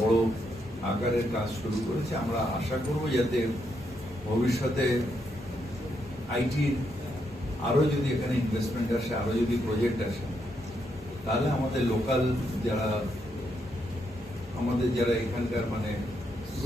বড় আকারের কাজ শুরু করেছে। আমরা আশা করব যাতে ভবিষ্যতে আইটি আরও যদি এখানে ইনভেস্টমেন্ট আসে আরও যদি প্রজেক্ট আসে তাহলে আমাদের লোকাল যারা আমাদের যারা এখানকার মানে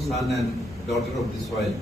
son and daughter of the soil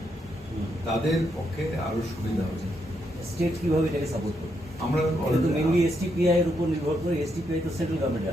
তাদের পক্ষে আরও সুবিধা হবে। স্টেট কীভাবে এটাকে সাপোর্ট করবে? আমরা মেনলি এসটিপিআই এর উপর নির্ভর করে এসটিপিআই তো সেন্ট্রাল গভর্নমেন্ট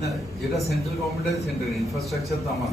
না, যেটা সেন্ট্রাল গভর্নমেন্টের সেন্ট্রাল ইনফ্রাস্ট্রাকচার তো আমার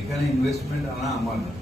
এখানে ইনভেস্টমেন্ট আনা আমার না।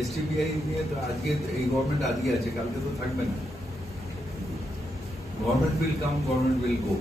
এসটিপিআই নিয়ে তো আজকে, এই গভর্নমেন্ট আজকে আছে, কালকে তো থাকবে না। Government will come government will go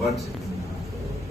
but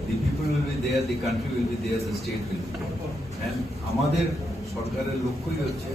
the people will be there the country will be there the state will and আমাদের সরকারের লক্ষ্যই হচ্ছে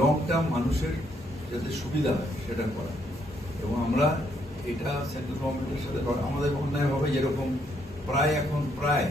লং টার্ম মানুষের যাতে সুবিধা হয়, সেটা করা। এবং আমরা এটা সেন্ট্রাল গভর্নমেন্টের সাথে, আমাদের অন্যায়ভাবে যেরকম প্রায় এখন প্রায়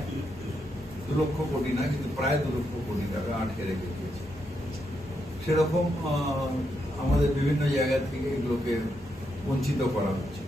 দু লক্ষ কোটি না, কিন্তু প্রায় দু লক্ষ কোটি টাকা আটকে রেখে দিয়েছে। সেরকম আমাদের বিভিন্ন জায়গা থেকে এগুলোকে বঞ্চিত করা হচ্ছে।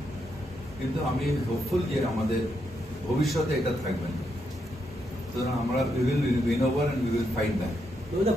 কিন্তু আমি হোপফুল যে আমাদের ভবিষ্যতে এটা থাকবে না। সুতরাং আমরা we will win over and we will fight back তো দ্য